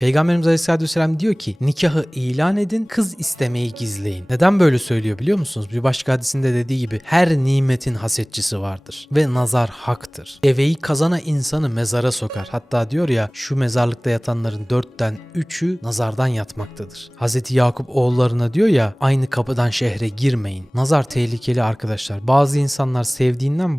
Peygamberimiz Aleyhisselatü Vesselam diyor ki nikahı ilan edin kız istemeyi gizleyin. Neden böyle söylüyor biliyor musunuz? Bir başka hadisinde dediği gibi her nimetin hasetçisi vardır ve nazar haktır. Deveyi kazana insanı mezara sokar. Hatta diyor ya şu mezarlıkta yatanların dörtten üçü nazardan yatmaktadır. Hazreti Yakup oğullarına diyor ya aynı kapıdan şehre girmeyin. Nazar tehlikeli arkadaşlar. Bazı insanlar sevdiğinden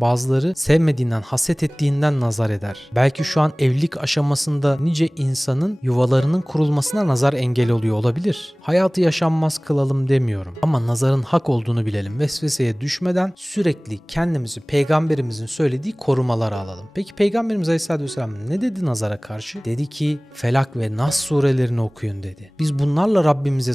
bazıları sevmediğinden haset ettiğinden nazar eder. Belki şu an evlilik aşamasında nice insanın yuvalarının kurulmasına nazar engel oluyor olabilir. Hayatı yaşanmaz kılalım demiyorum. Ama nazarın hak olduğunu bilelim. Vesveseye düşmeden sürekli kendimizi peygamberimizin söylediği korumaları alalım. Peki peygamberimiz Aleyhisselatü Vesselam ne dedi nazara karşı? Dedi ki Felak ve Nas surelerini okuyun dedi. Biz bunlarla Rabbimize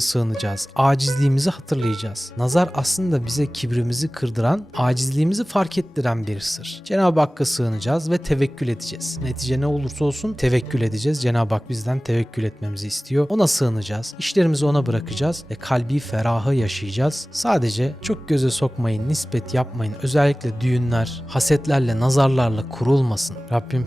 sığınacağız. Acizliğimizi hatırlayacağız. Nazar aslında bize kibrimizi kırdıran, acizliğimizi fark ettiren bir sır. Cenab-ı Hakk'a sığınacağız ve tevekkül edeceğiz. Netice ne olursa olsun tevekkül edeceğiz. Cenab-ı Hak bizden tevekkül etmemizi istiyor. Ona sığınacağız. İşlerimizi ona bırakacağız ve kalbi ferahı yaşayacağız. Sadece çok göze sokmayın, nispet yapmayın. Özellikle düğünler hasetlerle, nazarlarla kurulmasın. Rabbim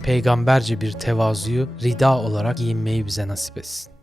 peygamberce bir tevazuyu rida olarak giyinmeyi bize nasip etsin.